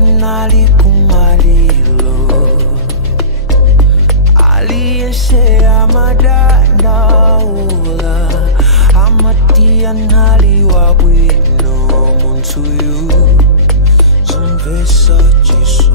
nali kumalilo aliyese amadandaula amatia nali wabwino muntu yu zimvesa chisoni